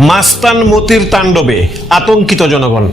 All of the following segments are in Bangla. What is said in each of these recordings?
মাস্তান মতির তাণ্ডবে আতঙ্কিত জনগণ।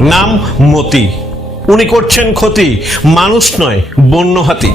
নাম মতি। উনি করছেন ক্ষতি, মানুষ নয়, বন্য হাতি।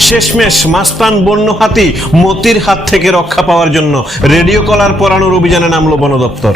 শেষমেশ মাস্তান বন্য হাতি মতির হাত থেকে রক্ষা পাওয়ার জন্য রেডিও কলার পরানোর অভিযানে নামলো বন দপ্তর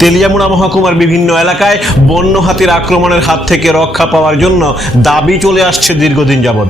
তেলিয়ামুড়া মহকুমার বিভিন্ন এলাকায় বন্য হাতির আক্রমণের হাত থেকে রক্ষা পাওয়ার জন্য দাবি চলে আসছে দীর্ঘদিন যাবৎ।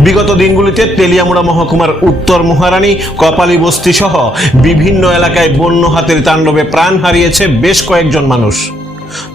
বিগত দিনগুলিতে তেলিয়ামুড়া মহকুমার উত্তর মহারানী, কপালী বস্তি সহ বিভিন্ন এলাকায় বন্য হাতির তাণ্ডবে প্রাণ হারিয়েছে বেশ কয়েকজন মানুষ।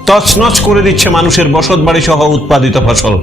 তছনছ করে দিচ্ছে মানুষের বসত বাড়ি সহ উৎপাদিত ফসল।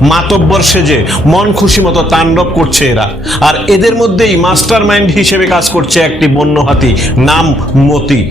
মাতব্বর সেজে মন খুশি মতো তাণ্ডব করছে এরা। আর এদের মধ্যেই মাস্টার মাইন্ড হিসেবে কাজ করছে একটি বন্য হাতি নাম মতি।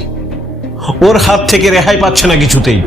ওর হাত থেকে রেহাই পাচ্ছে না কিছুতেই।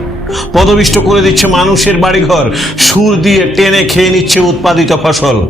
পদবিষ্ট করে দিচ্ছে মানুষের বাড়িঘর, সুর দিয়ে টেনে খেয়ে নিচ্ছে উৎপাদিত ফসল।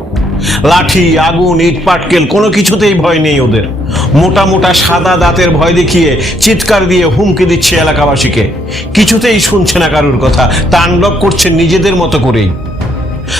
লাঠি, আগুন, ইট, পাটকেল, কোনো কিছুতেই ভয় নেই ওদের। মোটা মোটা সাদা দাঁতের ভয় দেখিয়ে চিৎকার দিয়ে হুমকি দিচ্ছে এলাকাবাসীকে। কিছুতেই শুনছে না কারুর কথা, তাণ্ডব করছে নিজেদের মতো করেই।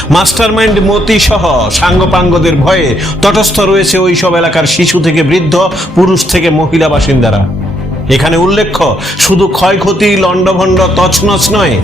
মাস্টারমাইন্ড মতি সহ সাঙ্গপাঙ্গদের ভয়ে তটস্থ রয়েছে ওইসব এলাকার শিশু থেকে বৃদ্ধ, পুরুষ থেকে মহিলা বাসিন্দারা। এখানে উল্লেখ্য, শুধু ক্ষয়ক্ষতি, লণ্ডভণ্ড, তছনছ নয়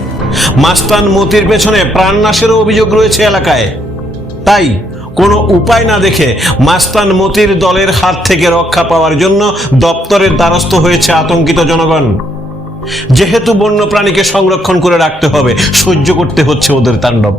মাস্তান মতির পেছনে প্রাণনাশেরও অভিযোগ রয়েছে এলাকায়। তাই কোনো উপায় না দেখে মাস্তান মতির দলের হাত থেকে রক্ষা পাওয়ার জন্য দপ্তরের দ্বারস্থ হয়েছে আতঙ্কিত জনগণ। যেহেতু বন্য প্রাণীকে সংরক্ষণ করে রাখতে হবে, সহ্য করতে হচ্ছে ওদের তাণ্ডব।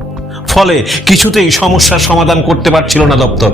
ফলে কিছুতেই সমস্যার সমাধান করতে পারছিল না দপ্তর।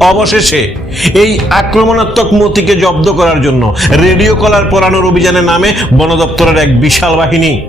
অবশেষে এই আক্রমণাত্মক মতিকে জব্দ করার জন্য রেডিও কলার পরানোর অভিযানের নামে বন দপ্তরের এক বিশাল বাহিনী।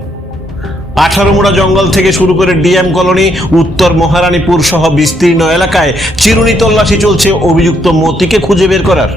আঠারোমুড়া জঙ্গল থেকে শুরু করে ডিএম কলোনি, উত্তর মহারানীপুর সহ বিস্তীর্ণ এলাকায় চিরুনি তল্লাশি চলছে অভিযুক্ত মতিকে খুঁজে বের করার।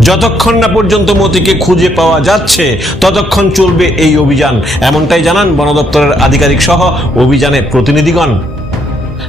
যতক্ষণ না পর্যন্ত মতিকে খুঁজে পাওয়া যাচ্ছে, ততক্ষণ চলবে এই অভিযান। এমনটাই জানান বন দপ্তরের আধিকারিক সহ অভিযানে প্রতিনিধিগণ।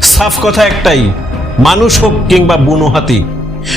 সাফ কথা একটাই মানুষ হোক কিংবা বুনোহাতি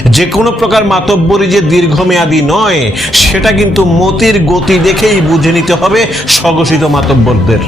যে কোনো প্রকার মাতব্বরী যে দীর্ঘমেয়াদী নয়, সেটা কিন্তু মতির গতি দেখেই বুঝে নিতে হবে স্বঘোষিত মাতব্বরদের।